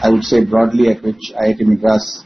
I would say broadly at which IIT Madras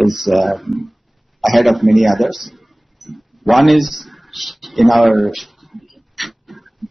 is um, ahead of many others. One is in our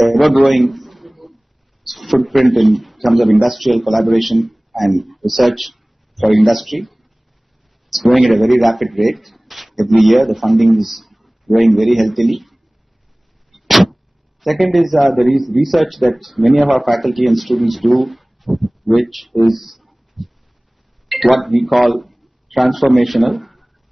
ever-growing footprint in terms of industrial collaboration and research for industry. It's growing at a very rapid rate. Every year, the funding is growing very healthily. Second is uh, the re- research that many of our faculty and students do, which is what we call transformational,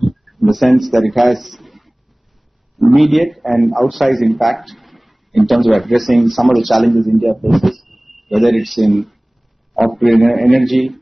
in the sense that it has immediate and outsized impact in terms of addressing some of the challenges India faces, whether it's in off-grid energy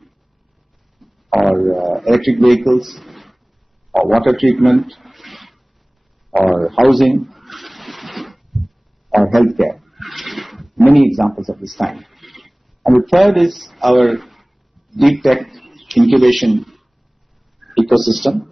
or uh, electric vehicles or water treatment or housing or healthcare. Many examples of this kind. And the third is our deep tech incubation ecosystem.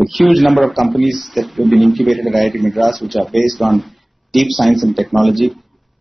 A huge number of companies that have been incubated at IIT Madras which are based on deep science and technology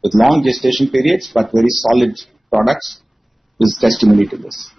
with long gestation periods but very solid products is testimony to this.